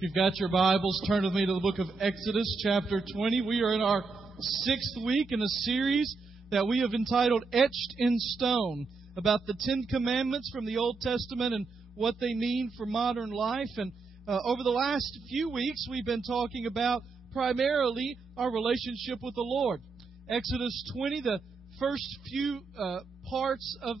If you've got your Bibles, turn with me to the book of Exodus, chapter 20. We are in our sixth week in a series that we have entitled Etched in Stone about the Ten Commandments from the Old Testament and what they mean for modern life. And uh, over the last few weeks, we've been talking about primarily our relationship with the Lord. Exodus 20, the first few uh, parts of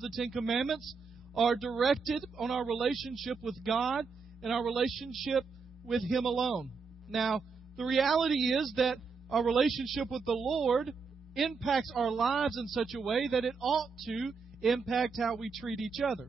the Ten Commandments, are directed on our relationship with God and our relationship with Him alone. Now, the reality is that our relationship with the Lord impacts our lives in such a way that it ought to impact how we treat each other.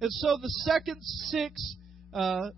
And so the second six uh,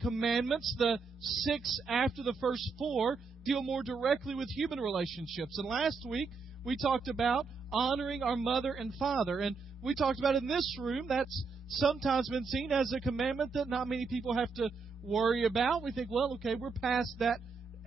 commandments, the six after the first four, deal more directly with human relationships. And last week, we talked about honoring our mother and father. And we talked about in this room, that's sometimes been seen as a commandment that not many people have to worry about. We think, well, okay, we're past that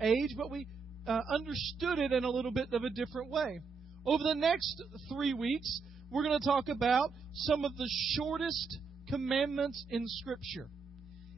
age, but we uh, understood it in a little bit of a different way. Over the next three weeks, we're going to talk about some of the shortest commandments in Scripture.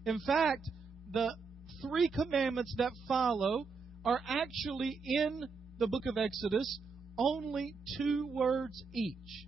In fact, the three commandments that follow are actually in the book of Exodus only two words each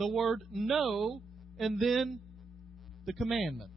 the word no and then the commandment.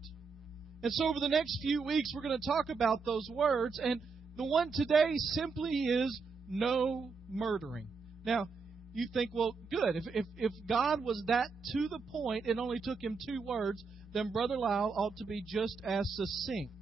And so, over the next few weeks, we're going to talk about those words. And the one today simply is no murdering. Now, you think, well, good. If, if, if God was that to the point, it only took him two words, then Brother Lyle ought to be just as succinct.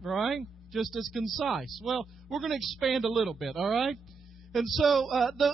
Right? Just as concise. Well, we're going to expand a little bit, all right? And so uh, the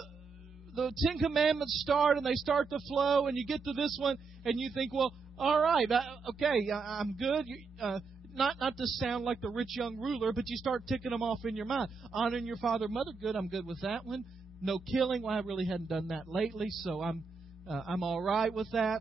the Ten Commandments start and they start to flow, and you get to this one, and you think, well, all right, uh, okay, I, I'm good. You, uh, not not to sound like the rich young ruler, but you start ticking them off in your mind. Honoring your father, mother, good. I'm good with that one. No killing. Well, I really hadn't done that lately, so I'm uh, I'm all right with that.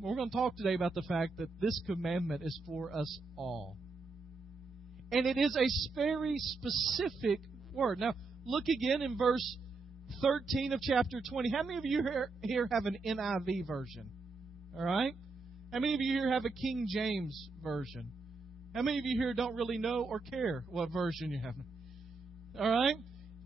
We're going to talk today about the fact that this commandment is for us all, and it is a very specific word. Now, look again in verse 13 of chapter 20. How many of you here have an NIV version? All right? How many of you here have a King James version? How many of you here don't really know or care what version you have? All right?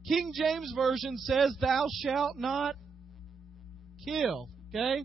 King James version says, Thou shalt not kill. Okay?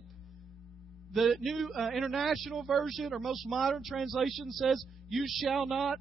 The New uh, International Version or most modern translation says, You shall not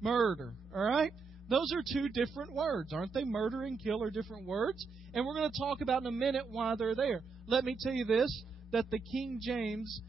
murder. All right? Those are two different words, aren't they? Murder and kill are different words. And we're going to talk about in a minute why they're there. Let me tell you this that the King James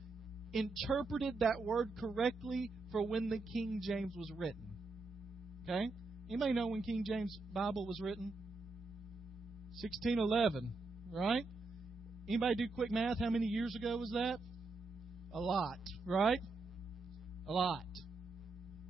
interpreted that word correctly for when the King James was written. Okay? Anybody know when King James Bible was written? 1611, right? Anybody do quick math? How many years ago was that? A lot, right? A lot.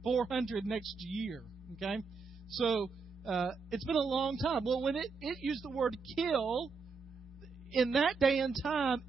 400 next year, okay? So uh, it's been a long time. Well, when it, it used the word kill, in that day and time,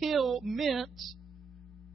kill meant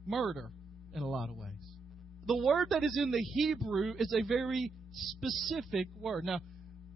murder in a lot of ways. The word that is in the Hebrew is a very specific word. Now,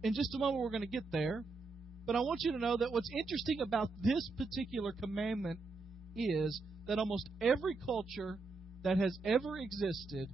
in just a moment, we're going to get there. But I want you to know that what's interesting about this particular commandment is that almost every culture that has ever existed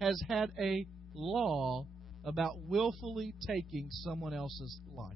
has had a law about willfully taking someone else's life.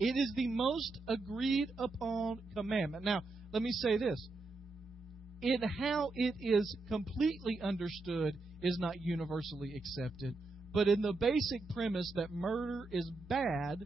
It is the most agreed upon commandment. Now, let me say this. In how it is completely understood is not universally accepted, but in the basic premise that murder is bad,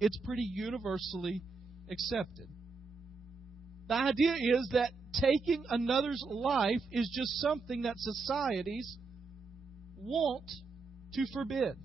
it's pretty universally accepted. The idea is that taking another's life is just something that societies want to forbid.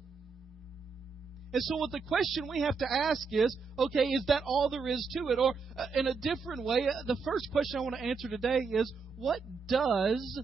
And so, what the question we have to ask is okay, is that all there is to it? Or, uh, in a different way, uh, the first question I want to answer today is what does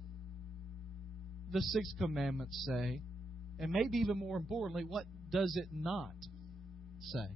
the sixth commandment say? And maybe even more importantly, what does it not say?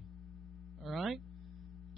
All right?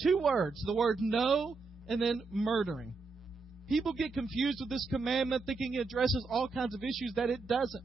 Two words the word no and then murdering. People get confused with this commandment, thinking it addresses all kinds of issues that it doesn't.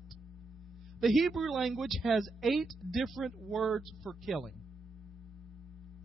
The Hebrew language has eight different words for killing.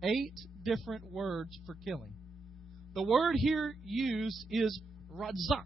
Eight different words for killing. The word here used is razak.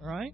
All right?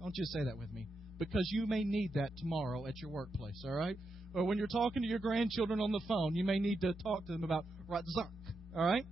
Don't you say that with me. Because you may need that tomorrow at your workplace, all right? Or when you're talking to your grandchildren on the phone, you may need to talk to them about razak, all right?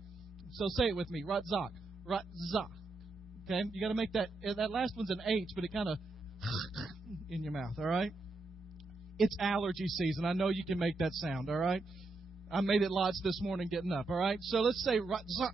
So say it with me, razak, razak. Okay? You got to make that, eh, that last one's an H, but it kind of in your mouth, all right? It's allergy season. I know you can make that sound, all right? I made it lots this morning getting up, all right? So let's say Ratzak.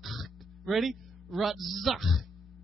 Ready? Ratzak.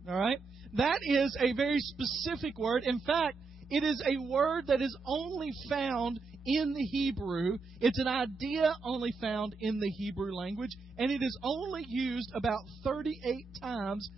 All right? That is a very specific word. In fact, it is a word that is only found in the Hebrew. It's an idea only found in the Hebrew language, and it is only used about 38 times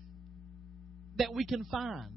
that we can find.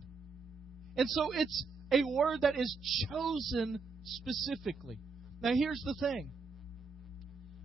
And so it's a word that is chosen specifically. Now, here's the thing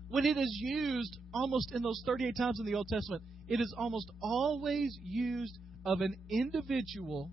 when it is used almost in those 38 times in the Old Testament, it is almost always used of an individual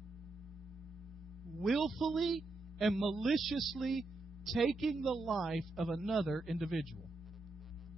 willfully and maliciously taking the life of another individual.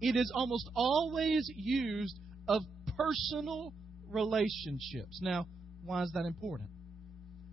It is almost always used of personal relationships. Now, why is that important?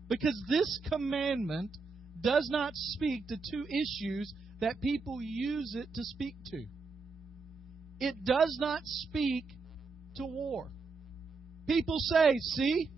Because this commandment does not speak to two issues that people use it to speak to. It does not speak to war. People say, see,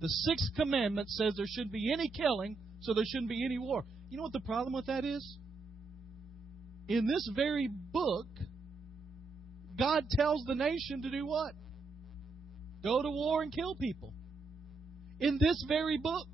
the sixth commandment says there shouldn't be any killing, so there shouldn't be any war. You know what the problem with that is? In this very book, God tells the nation to do what? Go to war and kill people. In this very book,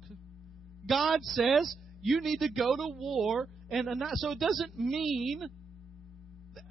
God says you need to go to war and so it doesn't mean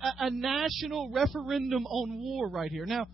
a, a national referendum on war right here. Now,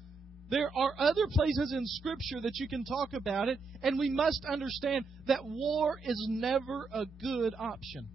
there are other places in Scripture that you can talk about it, and we must understand that war is never a good option.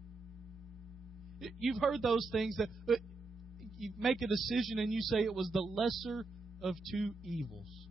You've heard those things that uh, you make a decision and you say it was the lesser of two evils.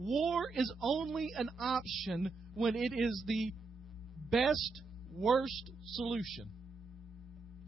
War is only an option when it is the best, worst solution.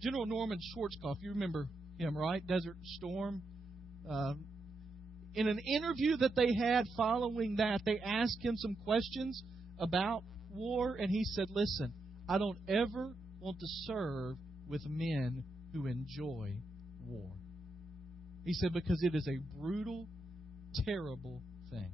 General Norman Schwarzkopf, you remember him, right? Desert Storm. Uh, in an interview that they had following that, they asked him some questions about war, and he said, Listen, I don't ever want to serve with men who enjoy war. He said, Because it is a brutal, terrible thing.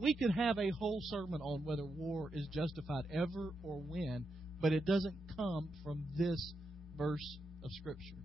We could have a whole sermon on whether war is justified ever or when, but it doesn't come from this verse of Scripture.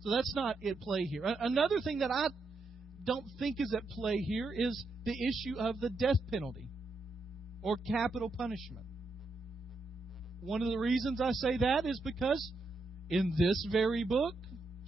So that's not at play here. Another thing that I don't think is at play here is the issue of the death penalty or capital punishment. One of the reasons I say that is because in this very book,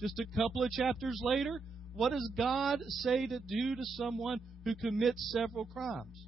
just a couple of chapters later, what does God say to do to someone who commits several crimes?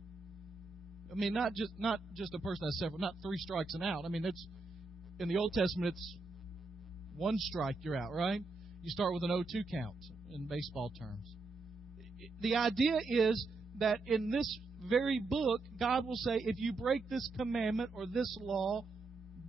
I mean, not just not just a person has several, not three strikes and out. I mean, it's in the Old Testament, it's one strike, you're out, right? You start with an 0 2 count in baseball terms. The idea is that in this very book, God will say, if you break this commandment or this law,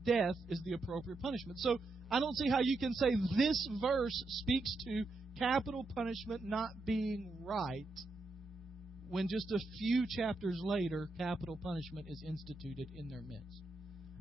death is the appropriate punishment. So I don't see how you can say this verse speaks to capital punishment not being right when just a few chapters later, capital punishment is instituted in their midst.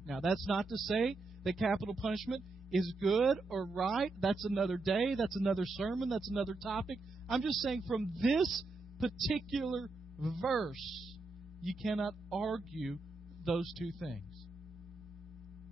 Now, that's not to say that capital punishment is good or right. That's another day. That's another sermon. That's another topic. I'm just saying from this particular verse, you cannot argue those two things.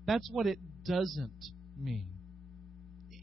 That's what it doesn't mean.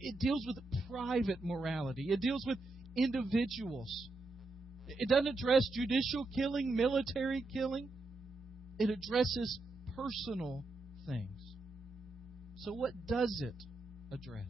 It deals with private morality, it deals with individuals. It doesn't address judicial killing, military killing. It addresses personal things. So, what does it address?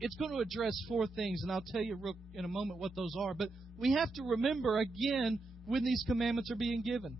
It's going to address four things, and I'll tell you in a moment what those are. But we have to remember again when these commandments are being given.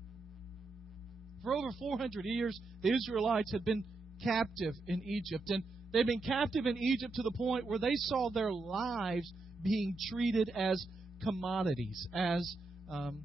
For over 400 years, the Israelites had been captive in Egypt, and they'd been captive in Egypt to the point where they saw their lives being treated as commodities, as um,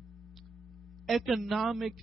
economic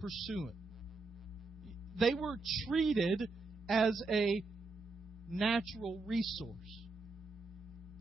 pursuant. They were treated as a natural resource.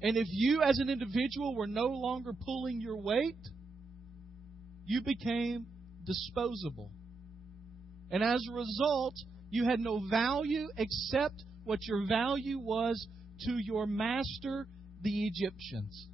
And if you, as an individual, were no longer pulling your weight, you became disposable. And as a result, you had no value except what your value was to your master, the Egyptians.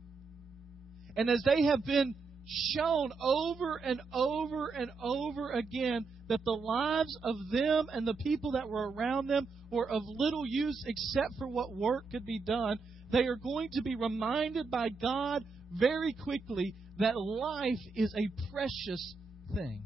And as they have been shown over and over and over again that the lives of them and the people that were around them were of little use except for what work could be done, they are going to be reminded by God very quickly that life is a precious thing.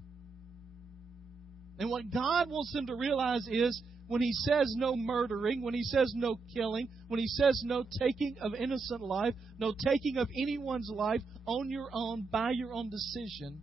And what God wants them to realize is when He says no murdering, when He says no killing, when He says no taking of innocent life, no taking of anyone's life on your own, by your own decision,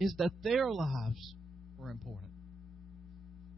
is that their lives were important.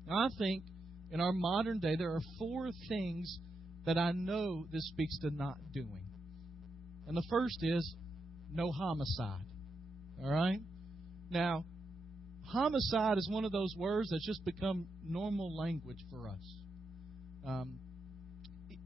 Now, I think in our modern day, there are four things that I know this speaks to not doing. And the first is no homicide. All right? Now, homicide is one of those words that's just become normal language for us. Um,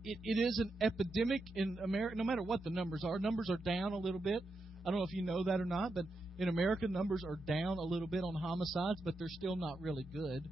it, it is an epidemic in America, no matter what the numbers are. Numbers are down a little bit. I don't know if you know that or not, but in America, numbers are down a little bit on homicides, but they're still not really good.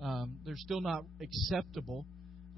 Um, they're still not acceptable.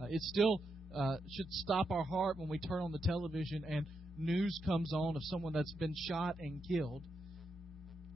Uh, it still uh, should stop our heart when we turn on the television and news comes on of someone that's been shot and killed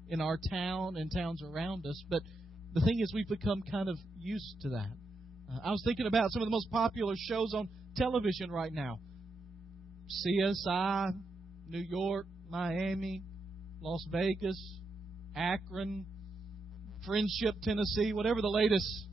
in our town and towns around us. But the thing is, we've become kind of used to that. Uh, I was thinking about some of the most popular shows on television right now CSI, New York, Miami, Las Vegas, Akron, Friendship, Tennessee, whatever the latest,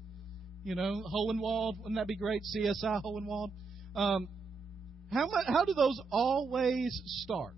you know, Hohenwald. Wouldn't that be great? CSI Hohenwald. Um, how, how do those always start?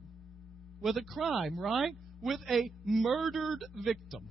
With a crime, right? With a murdered victim.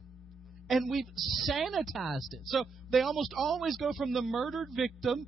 And we've sanitized it. So they almost always go from the murdered victim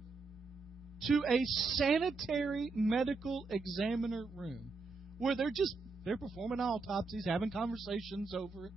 to a sanitary medical examiner room where they're just they're performing autopsies, having conversations over it.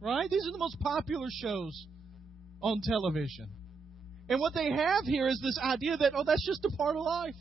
Right? These are the most popular shows on television. And what they have here is this idea that, oh, that's just a part of life.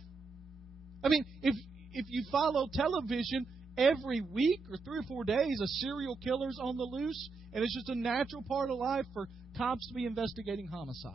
I mean, if if you follow television every week or three or four days, a serial killer's on the loose, and it's just a natural part of life for cops to be investigating homicide.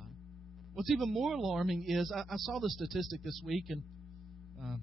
What's even more alarming is I, I saw the statistic this week, and um,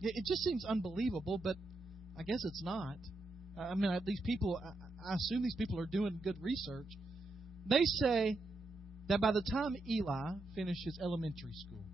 it, it, just seems unbelievable, but I guess it's not. I mean, these people, I, I assume these people are doing good research. They say that by the time Eli finishes elementary school,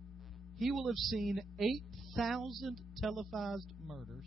he will have seen 8,000 televised murders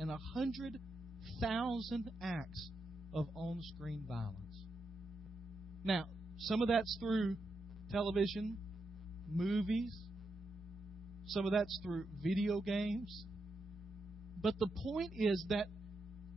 and 100,000 acts of on screen violence. Now, some of that's through television, movies, some of that's through video games. But the point is that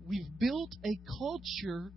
we've built a culture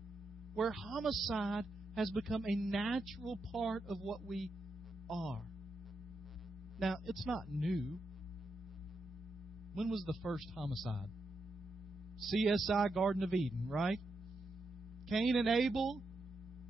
where homicide has become a natural part of what we are. Now, it's not new. When was the first homicide? CSI Garden of Eden, right? Cain and Abel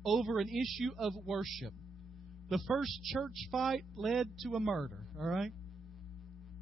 over an issue of worship. The first church fight led to a murder, all right?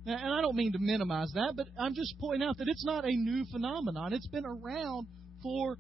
Now, and I don't mean to minimize that, but I'm just pointing out that it's not a new phenomenon. It's been around for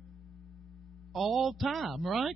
all time, right?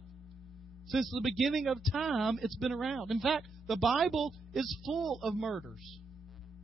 Since the beginning of time, it's been around. In fact, the Bible is full of murders.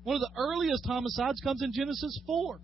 One of the earliest homicides comes in Genesis 4.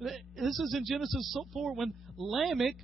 This is in Genesis 4 when Lamech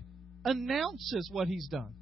announces what he's done.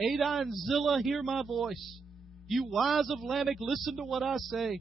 Adah and Zillah, hear my voice. You wise of Lamech, listen to what I say.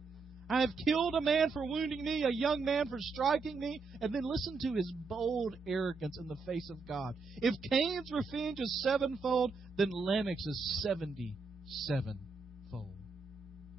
I have killed a man for wounding me, a young man for striking me, and then listen to his bold arrogance in the face of God. If Cain's revenge is sevenfold, then Lamech's is seventy sevenfold.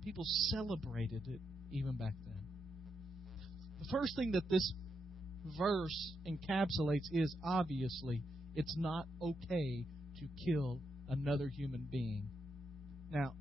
People celebrated it even back then. The first thing that this verse encapsulates is obviously it's not okay to kill another human being. Now,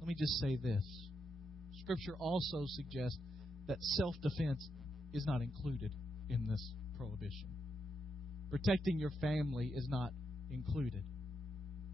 let me just say this Scripture also suggests that self defense is not included in this prohibition. Protecting your family is not included,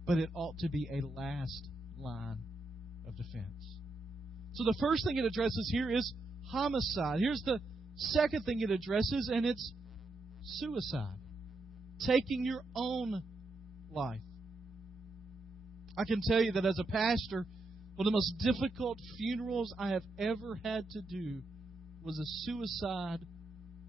but it ought to be a last line of defense. So the first thing it addresses here is homicide. Here's the second thing it addresses, and it's suicide, taking your own life. I can tell you that as a pastor, one of the most difficult funerals I have ever had to do was a suicide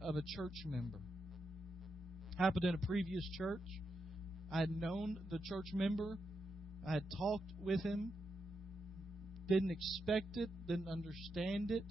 of a church member. Happened in a previous church. I had known the church member. I had talked with him. Didn't expect it, didn't understand it.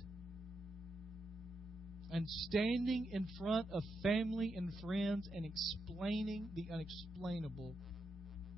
And standing in front of family and friends and explaining the unexplainable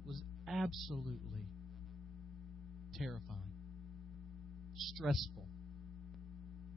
was absolutely terrifying, stressful.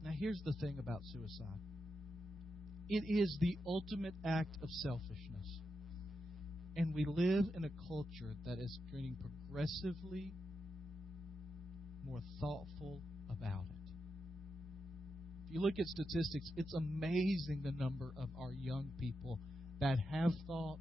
Now, here's the thing about suicide it is the ultimate act of selfishness. And we live in a culture that is getting progressively more thoughtful about it. You look at statistics, it's amazing the number of our young people that have thought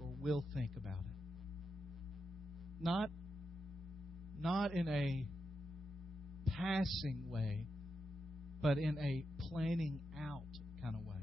or will think about it. Not, not in a passing way, but in a planning out kind of way.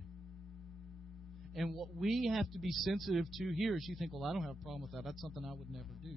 And what we have to be sensitive to here is you think, well, I don't have a problem with that. That's something I would never do.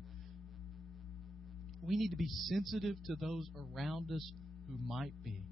We need to be sensitive to those around us who might be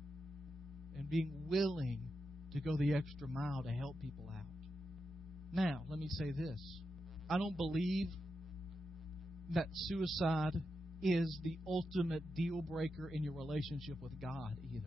and being willing to go the extra mile to help people out. Now, let me say this I don't believe that suicide is the ultimate deal breaker in your relationship with God either.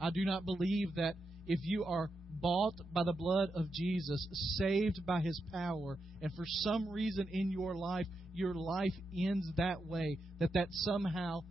I do not believe that if you are bought by the blood of Jesus, saved by his power, and for some reason in your life, your life ends that way, that that somehow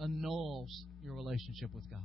annuls your relationship with God.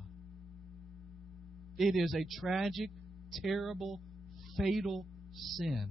It is a tragic, terrible, fatal sin.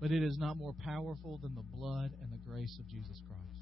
But it is not more powerful than the blood and the grace of Jesus Christ.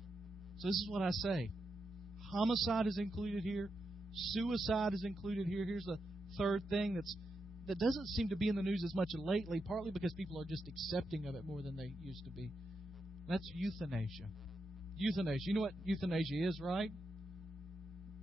So, this is what I say homicide is included here, suicide is included here. Here's the third thing that's that doesn't seem to be in the news as much lately, partly because people are just accepting of it more than they used to be. That's euthanasia. Euthanasia. You know what euthanasia is, right?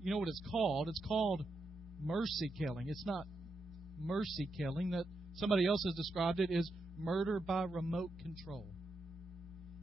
You know what it's called? It's called mercy killing. It's not mercy killing. That somebody else has described it as murder by remote control.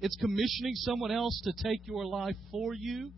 It's commissioning someone else to take your life for you.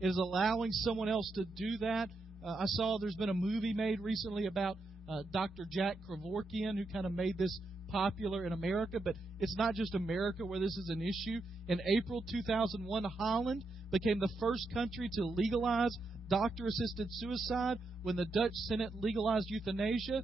It is allowing someone else to do that. Uh, I saw there's been a movie made recently about uh, Dr. Jack Kevorkian, who kind of made this popular in America, but it's not just America where this is an issue. In April 2001, Holland became the first country to legalize doctor assisted suicide when the Dutch Senate legalized euthanasia.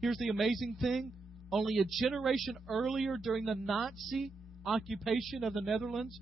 Here's the amazing thing only a generation earlier, during the Nazi occupation of the Netherlands,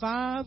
five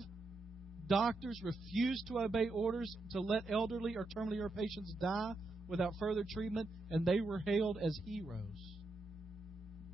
doctors refused to obey orders to let elderly or terminally ill patients die without further treatment, and they were hailed as heroes.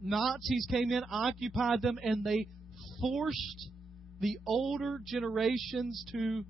Nazis came in, occupied them, and they forced the older generations to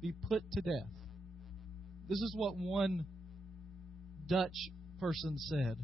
be put to death. This is what one Dutch person said.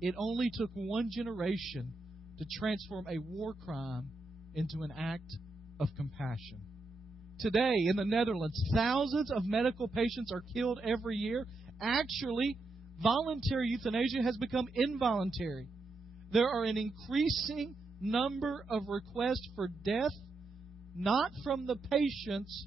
It only took one generation to transform a war crime into an act of compassion. Today in the Netherlands, thousands of medical patients are killed every year. Actually, voluntary euthanasia has become involuntary. There are an increasing number of requests for death, not from the patients,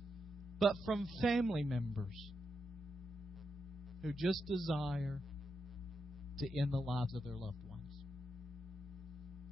but from family members who just desire to end the lives of their loved ones.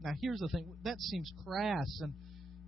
Now, here's the thing that seems crass and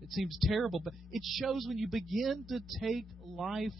it seems terrible, but it shows when you begin to take life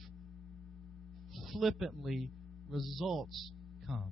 flippantly, results come.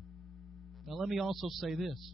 Now, let me also say this,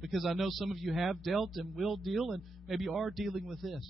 because I know some of you have dealt and will deal, and maybe are dealing with this.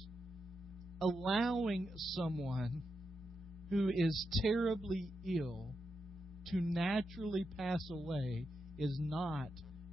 Allowing someone who is terribly ill to naturally pass away is not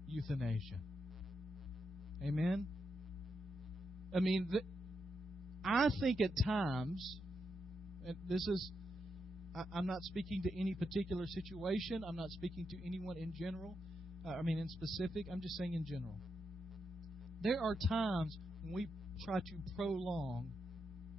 euthanasia. Amen? I mean, th- I think at times, and this is, I, I'm not speaking to any particular situation, I'm not speaking to anyone in general, uh, I mean in specific, I'm just saying in general. There are times when we try to prolong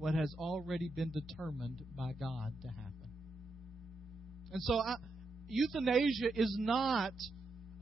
what has already been determined by God to happen. And so I euthanasia is not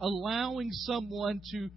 allowing someone to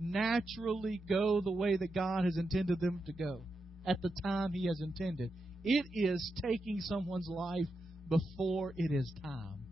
naturally go the way that God has intended them to go at the time He has intended. It is taking someone's life before it is time.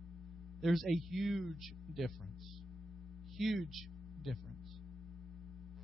There's a huge difference. Huge difference.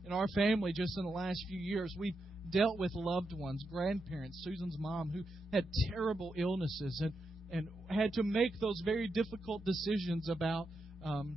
In our family, just in the last few years, we've dealt with loved ones, grandparents, Susan's mom, who had terrible illnesses and, and had to make those very difficult decisions about um,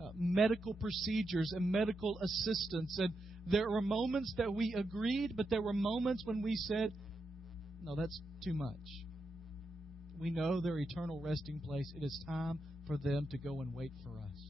uh, medical procedures and medical assistance. And there were moments that we agreed, but there were moments when we said, no, that's too much. We know their eternal resting place. It is time for them to go and wait for us.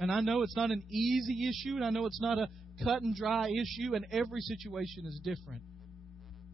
And I know it's not an easy issue, and I know it's not a cut and dry issue, and every situation is different.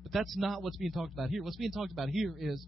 But that's not what's being talked about here. What's being talked about here is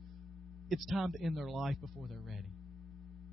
it's time to end their life before they're ready.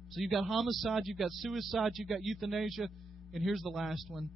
So you've got homicide, you've got suicide, you've got euthanasia, and here's the last one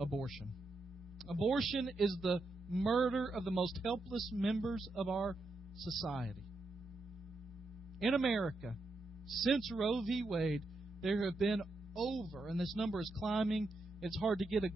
abortion. Abortion is the murder of the most helpless members of our society. In America, since Roe v. Wade, there have been over, and this number is climbing. It's hard to get a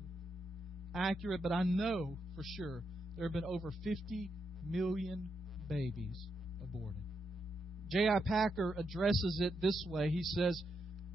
accurate, but I know for sure there have been over 50 million babies aborted. J.I. Packer addresses it this way. He says,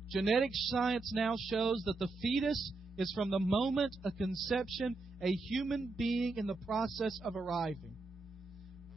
Genetic science now shows that the fetus is from the moment of conception a human being in the process of arriving.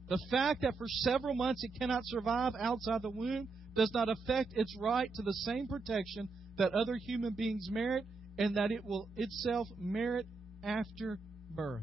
The fact that for several months it cannot survive outside the womb does not affect its right to the same protection that other human beings merit and that it will itself merit after birth.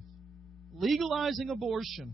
Legalizing abortion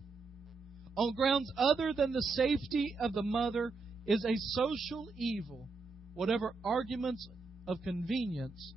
on grounds other than the safety of the mother is a social evil, whatever arguments of convenience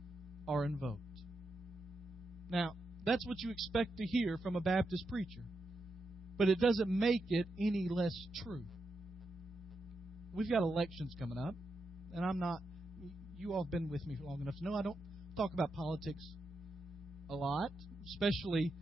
are invoked. Now, that's what you expect to hear from a Baptist preacher, but it doesn't make it any less true. We've got elections coming up, and I'm not, you all have been with me long enough to know I don't talk about politics a lot, especially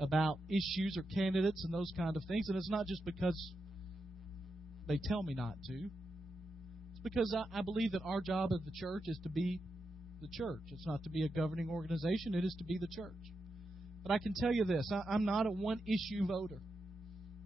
about issues or candidates and those kind of things. And it's not just because they tell me not to. It's because I, I believe that our job as the church is to be the church. It's not to be a governing organization, it is to be the church. But I can tell you this I, I'm not a one issue voter.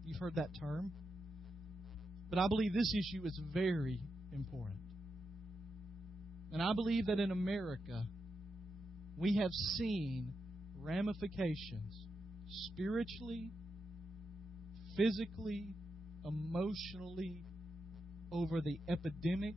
You've heard that term. But I believe this issue is very important. And I believe that in America, we have seen ramifications spiritually, physically, emotionally over the epidemic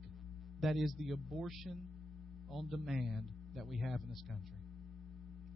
that is the abortion on demand that we have in this country.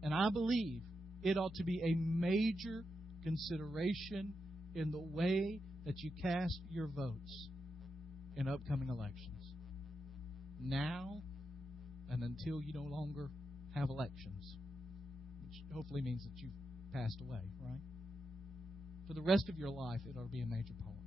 And I believe it ought to be a major consideration in the way that you cast your votes in upcoming elections. Now and until you no longer have elections, hopefully means that you've passed away, right? For the rest of your life, it ought to be a major point.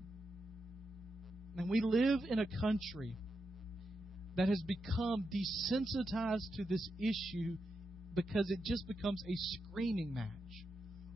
And we live in a country that has become desensitized to this issue because it just becomes a screaming match.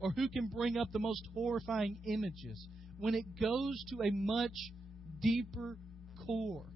Or who can bring up the most horrifying images when it goes to a much deeper core.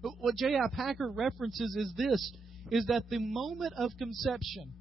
What J.I. Packer references is this is that the moment of conception,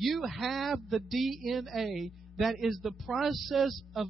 you have the DNA that is the process of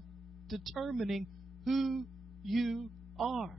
determining who you are.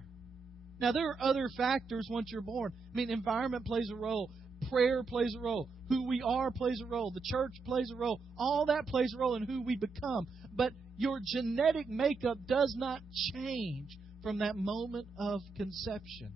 Now, there are other factors once you're born. I mean, environment plays a role, prayer plays a role, who we are plays a role, the church plays a role. All that plays a role in who we become. But your genetic makeup does not change from that moment of conception.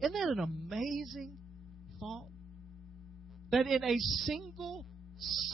Isn't that an amazing thought? That in a single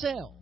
cell,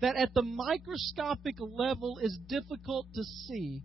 that at the microscopic level is difficult to see,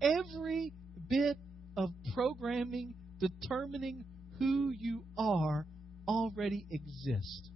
every bit of programming determining who you are already exists.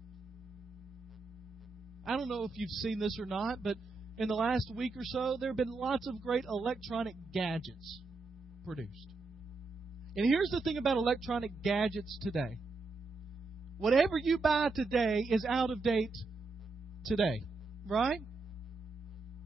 I don't know if you've seen this or not, but in the last week or so, there have been lots of great electronic gadgets produced. And here's the thing about electronic gadgets today whatever you buy today is out of date today, right?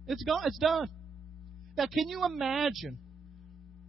It's gone, it's done. Now, can you imagine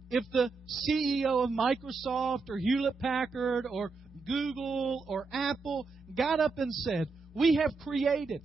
if the CEO of Microsoft or Hewlett Packard or Google or Apple got up and said, We have created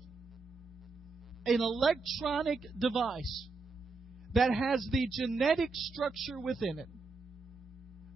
an electronic device that has the genetic structure within it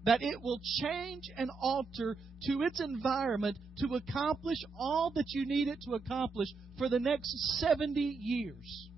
that it will change and alter to its environment to accomplish all that you need it to accomplish for the next 70 years.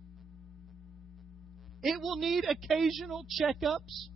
It will need occasional checkups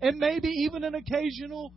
and maybe even an occasional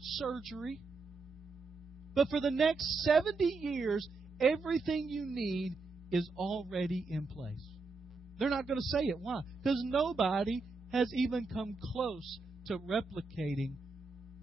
surgery. But for the next 70 years, everything you need is already in place. They're not going to say it. Why? Because nobody has even come close to replicating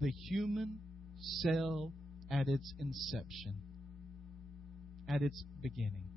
the human cell at its inception, at its beginning.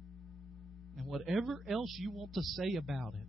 And whatever else you want to say about it,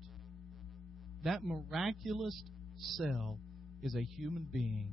that miraculous cell is a human being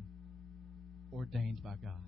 ordained by God.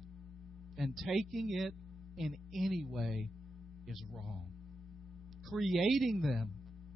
And taking it in any way is wrong. Creating them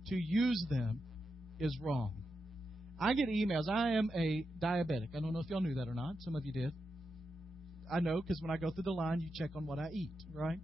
to use them is wrong. I get emails. I am a diabetic. I don't know if y'all knew that or not. Some of you did. I know because when I go through the line, you check on what I eat, right?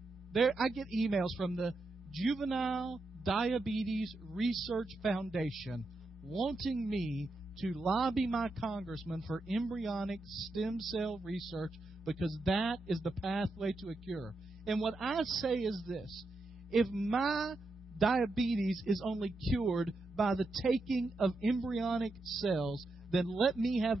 There, I get emails from the Juvenile Diabetes Research Foundation wanting me to lobby my congressman for embryonic stem cell research because that is the pathway to a cure. And what I say is this if my diabetes is only cured by the taking of embryonic cells, then let me have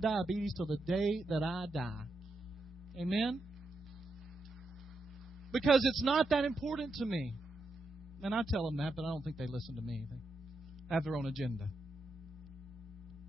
diabetes till the day that I die. Amen? Because it's not that important to me. And I tell them that, but I don't think they listen to me. They have their own agenda.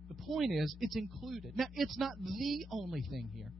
The point is, it's included. Now, it's not the only thing here.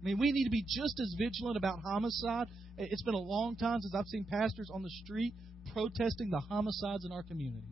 I mean, we need to be just as vigilant about homicide. It's been a long time since I've seen pastors on the street protesting the homicides in our communities.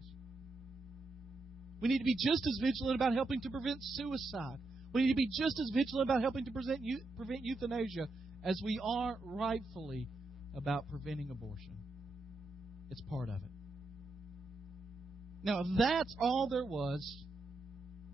We need to be just as vigilant about helping to prevent suicide. We need to be just as vigilant about helping to prevent, prevent euthanasia as we are rightfully about preventing abortion. It's part of it. Now, if that's all there was,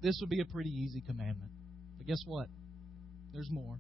this would be a pretty easy commandment. But guess what? There's more.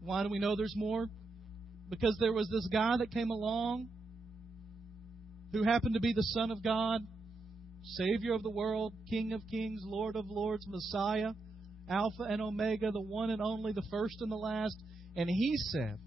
Why do we know there's more? Because there was this guy that came along who happened to be the Son of God, Savior of the world, King of kings, Lord of lords, Messiah, Alpha and Omega, the one and only, the first and the last. And he said,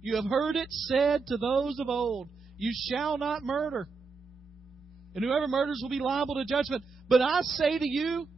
You have heard it said to those of old, You shall not murder. And whoever murders will be liable to judgment. But I say to you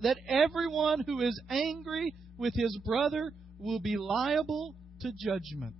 that everyone who is angry with his brother will be liable to judgment.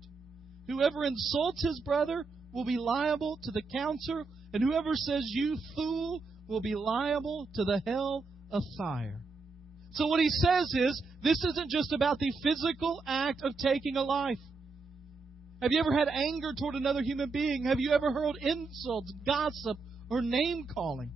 Whoever insults his brother will be liable to the council, and whoever says, You fool, will be liable to the hell of fire. So, what he says is, this isn't just about the physical act of taking a life. Have you ever had anger toward another human being? Have you ever heard insults, gossip, or name calling?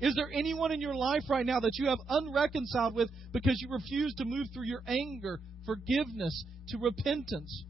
Is there anyone in your life right now that you have unreconciled with because you refuse to move through your anger, forgiveness, to repentance?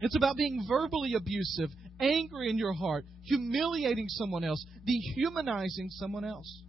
It's about being verbally abusive, angry in your heart, humiliating someone else, dehumanizing someone else.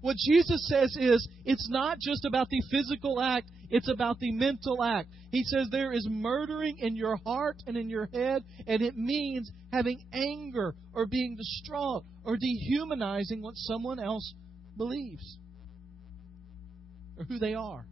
What Jesus says is, it's not just about the physical act, it's about the mental act. He says there is murdering in your heart and in your head, and it means having anger or being distraught or dehumanizing what someone else believes or who they are.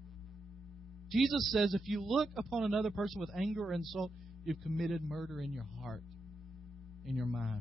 Jesus says if you look upon another person with anger or insult, you've committed murder in your heart, in your mind.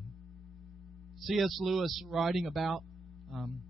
C.S. Lewis, writing about um,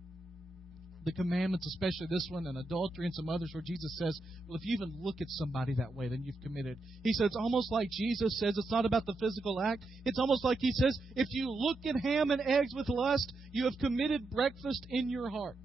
the commandments, especially this one, and adultery and some others, where Jesus says, Well, if you even look at somebody that way, then you've committed. He says, It's almost like Jesus says it's not about the physical act. It's almost like he says, If you look at ham and eggs with lust, you have committed breakfast in your heart.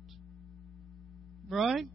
Right?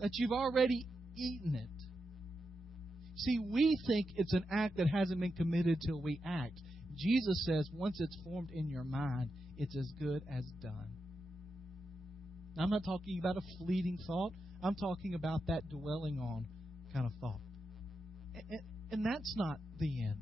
That you've already eaten it. See, we think it's an act that hasn't been committed till we act. Jesus says once it's formed in your mind, it's as good as done. Now, I'm not talking about a fleeting thought. I'm talking about that dwelling on kind of thought. And, and that's not the end.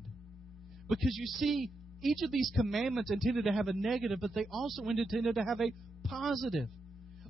Because you see, each of these commandments intended to have a negative, but they also intended to have a positive.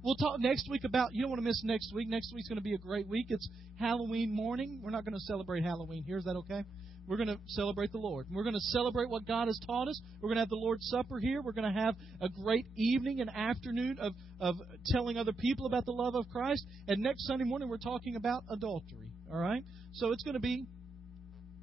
We'll talk next week about, you don't want to miss next week. Next week's going to be a great week. It's Halloween morning. We're not going to celebrate Halloween here. Is that okay? We're going to celebrate the Lord. We're going to celebrate what God has taught us. We're going to have the Lord's Supper here. We're going to have a great evening and afternoon of, of telling other people about the love of Christ. And next Sunday morning, we're talking about adultery. All right? So it's going to be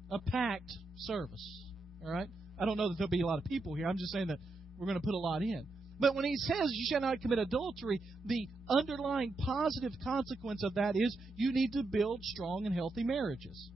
a packed service. All right? I don't know that there'll be a lot of people here. I'm just saying that we're going to put a lot in. But when he says you shall not commit adultery, the underlying positive consequence of that is you need to build strong and healthy marriages.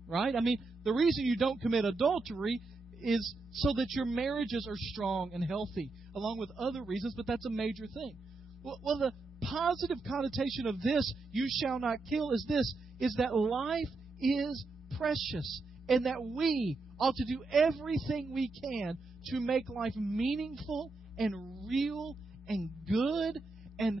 Right? I mean, the reason you don't commit adultery is so that your marriages are strong and healthy, along with other reasons, but that's a major thing. Well, well the positive connotation of this, you shall not kill, is this, is that life is precious and that we ought to do everything we can to make life meaningful and real and good and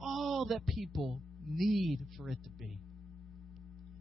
all that people need for it to be.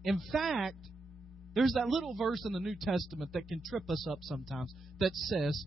In fact, there's that little verse in the New Testament that can trip us up sometimes that says,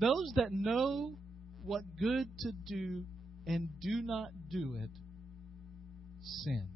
Those that know what good to do and do not do it sin.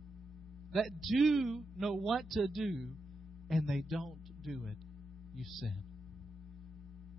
That do know what to do and they don't do it, you sin.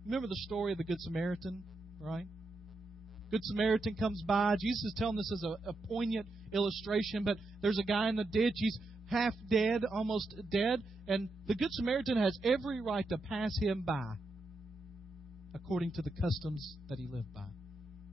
Remember the story of the Good Samaritan, right? Good Samaritan comes by. Jesus is telling this as a, a poignant illustration, but there's a guy in the ditch. He's half dead, almost dead, and the Good Samaritan has every right to pass him by according to the customs that he lived by.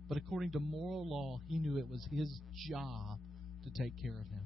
But according to moral law, he knew it was his job to take care of him.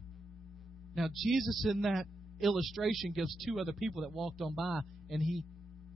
Now, Jesus, in that illustration, gives two other people that walked on by, and he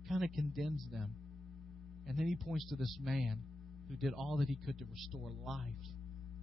kind of condemns them. And then he points to this man who did all that he could to restore life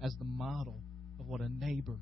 as the model of what a neighbor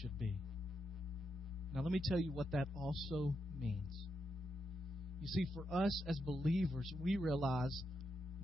should be. Now, let me tell you what that also means. You see, for us as believers, we realize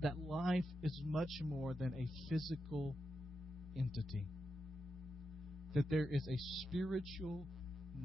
that life is much more than a physical entity, that there is a spiritual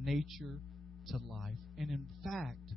nature to life. And in fact,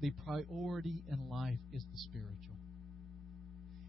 the priority in life is the spiritual.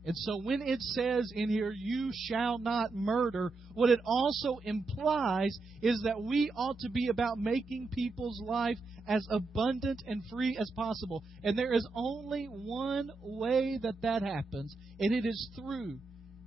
And so when it says in here, you shall not murder, what it also implies is that we ought to be about making people's life as abundant and free as possible. And there is only one way that that happens, and it is through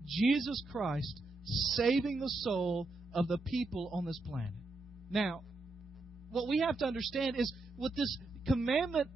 Jesus Christ saving the soul of the people on this planet. Now, what we have to understand is what this commandment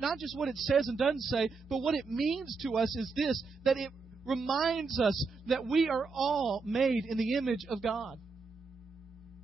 not just what it says and doesn't say, but what it means to us is this that it reminds us that we are all made in the image of God.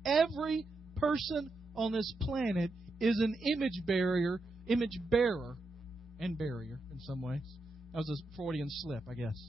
Every person on this planet is an image bearer, image bearer, and barrier in some ways. That was a Freudian slip, I guess.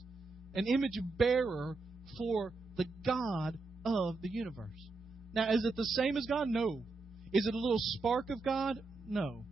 An image bearer for the God of the universe. Now, is it the same as God? No. Is it a little spark of God? No.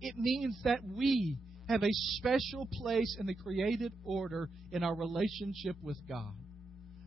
It means that we have a special place in the created order in our relationship with God.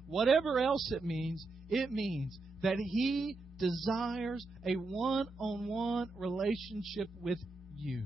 Whatever else it means, it means that He desires a one on one relationship with you.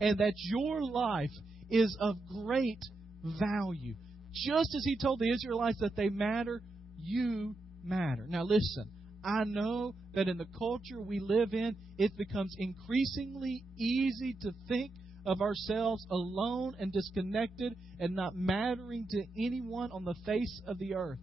And that your life is of great value. Just as He told the Israelites that they matter, you matter. Now, listen, I know that in the culture we live in, it becomes increasingly easy to think of ourselves alone and disconnected and not mattering to anyone on the face of the earth.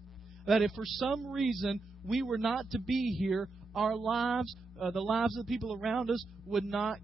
That if for some reason we were not to be here, our lives, uh, the lives of the people around us, would not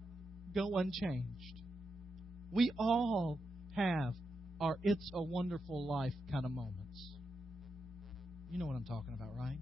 go unchanged. We all have our It's a Wonderful Life kind of moments. You know what I'm talking about, right?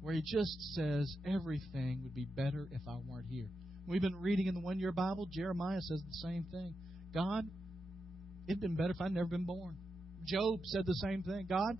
Where he just says everything would be better if I weren't here. We've been reading in the one year Bible, Jeremiah says the same thing. God, it'd been better if I'd never been born. Job said the same thing. God,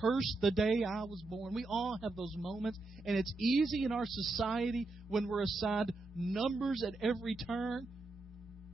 curse the day I was born. We all have those moments, and it's easy in our society when we're assigned numbers at every turn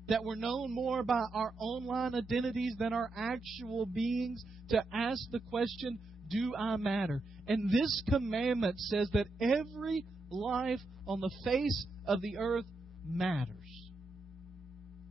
that we're known more by our online identities than our actual beings to ask the question, Do I matter? And this commandment says that every life on the face of the earth matters.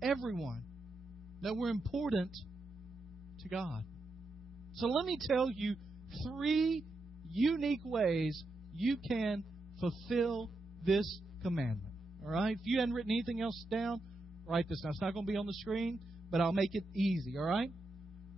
everyone, that we're important to God. So let me tell you three unique ways you can fulfill this commandment. All right? If you hadn't written anything else down, write this down. It's not going to be on the screen, but I'll make it easy. All right?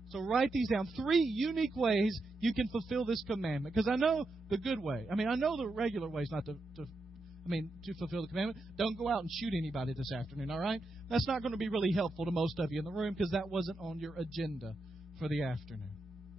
So write these down. Three unique ways you can fulfill this commandment. Because I know the good way. I mean, I know the regular ways not to, to, I mean, to fulfill the commandment. Don't go out and shoot anybody this afternoon. All right? That's not going to be really helpful to most of you in the room because that wasn't on your agenda for the afternoon.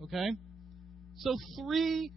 Okay? So three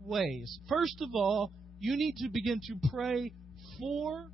ways. First of all, you need to begin to pray for,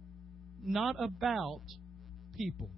not about, people.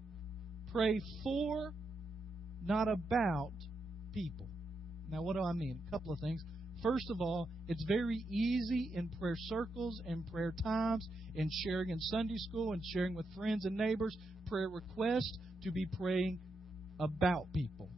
Pray for, not about people. Now, what do I mean? A couple of things. First of all, it's very easy in prayer circles and prayer times, in sharing in Sunday school and sharing with friends and neighbors, prayer requests to be praying about people.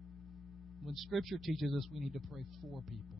When Scripture teaches us we need to pray for people.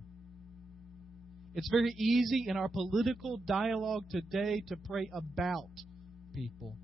It's very easy in our political dialogue today to pray about people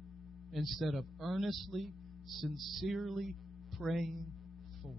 instead of earnestly, sincerely praying for.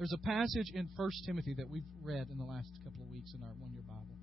There's a passage in 1 Timothy that we've read in the last couple of weeks in our one year Bible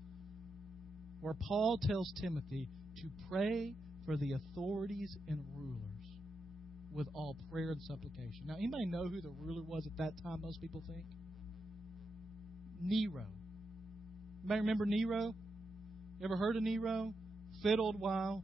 where Paul tells Timothy to pray for the authorities and rulers with all prayer and supplication. Now, anybody know who the ruler was at that time, most people think? Nero. Anybody remember Nero? Ever heard of Nero? Fiddled while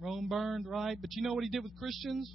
Rome burned, right? But you know what he did with Christians?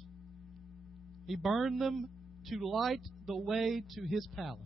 He burned them to light the way to his palace.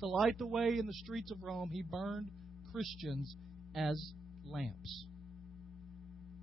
To light the way in the streets of Rome, he burned Christians as lamps.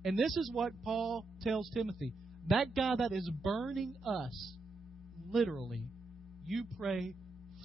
And this is what Paul tells Timothy. That guy that is burning us, literally, you pray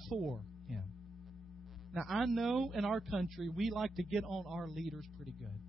for him. Now, I know in our country we like to get on our leaders pretty good,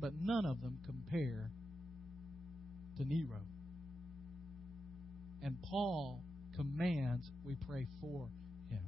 but none of them compare to Nero. And Paul commands we pray for him.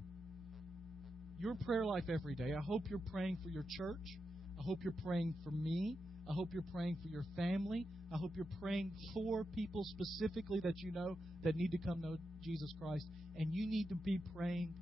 Your prayer life every day, I hope you're praying for your church. I hope you're praying for me. I hope you're praying for your family. I hope you're praying for people specifically that you know that need to come know Jesus Christ. And you need to be praying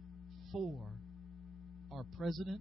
for our president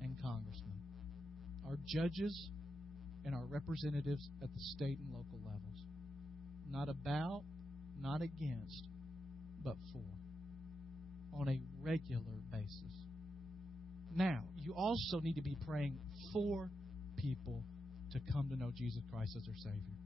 and congressmen, our judges and our representatives at the state and local levels. Not about, not against, but for. On a regular basis. Now, you also need to be praying for people to come to know Jesus Christ as their Savior.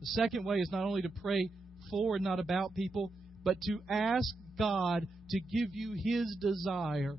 The second way is not only to pray for and not about people, but to ask God to give you His desire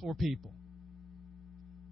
for people.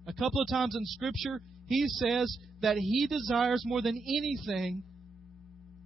A couple of times in Scripture, He says that He desires more than anything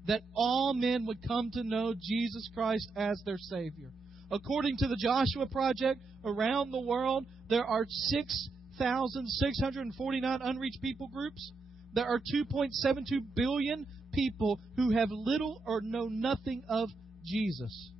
that all men would come to know Jesus Christ as their Savior. According to the Joshua Project, around the world, there are 6,649 unreached people groups. There are 2.72 billion people who have little or know nothing of Jesus.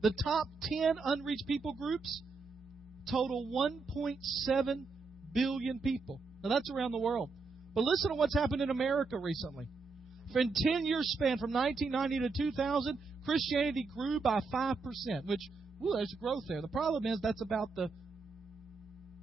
The top 10 unreached people groups total 1.7 billion people. Now that's around the world. But listen to what's happened in America recently. For in 10 years span from 1990 to 2000, Christianity grew by 5%, which ooh, there's growth there. The problem is that's about the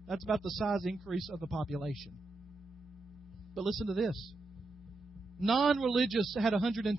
that's about the size increase of the population. But listen to this. Non-religious had 110%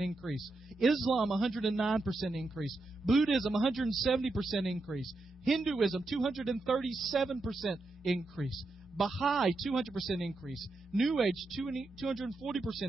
increase. Islam 109% increase. Buddhism 170% increase. Hinduism 237% increase. Baha'i 200% increase. New Age 240%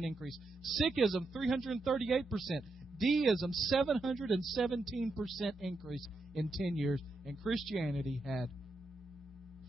increase. Sikhism 338%. Deism 717% increase in 10 years and Christianity had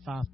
5%.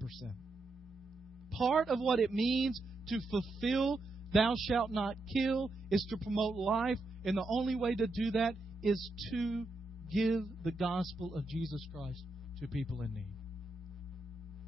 Part of what it means to fulfill thou shalt not kill is to promote life, and the only way to do that is to give the gospel of Jesus Christ to people in need.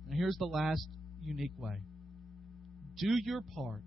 And here's the last unique way do your part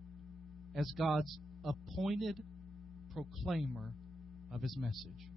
as God's appointed proclaimer of his message.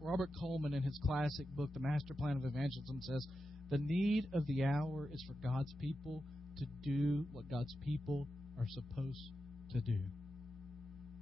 Robert Coleman, in his classic book, The Master Plan of Evangelism, says the need of the hour is for God's people to do what God's people are supposed to do.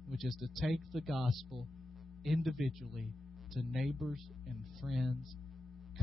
which is to take the gospel individually to neighbors and friends,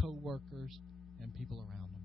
co workers, and people around them.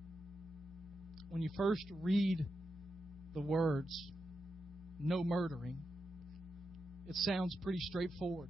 When you first read the words, no murdering, it sounds pretty straightforward.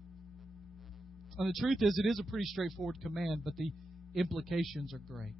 And the truth is, it is a pretty straightforward command, but the implications are great.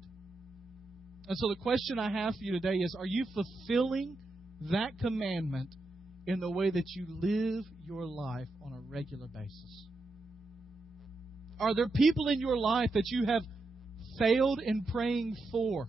And so the question I have for you today is Are you fulfilling that commandment in the way that you live your life on a regular basis? Are there people in your life that you have failed in praying for?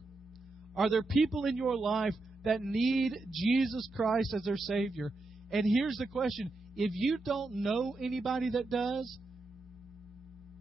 Are there people in your life that need Jesus Christ as their Savior? And here's the question if you don't know anybody that does,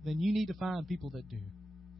then you need to find people that do,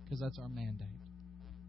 because that's our mandate.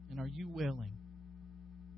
And are you willing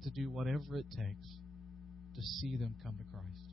to do whatever it takes to see them come to Christ?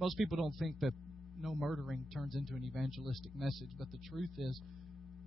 Most people don't think that no murdering turns into an evangelistic message, but the truth is,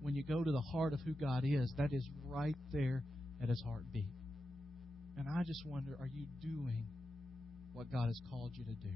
when you go to the heart of who God is, that is right there at His heartbeat. And I just wonder are you doing what God has called you to do?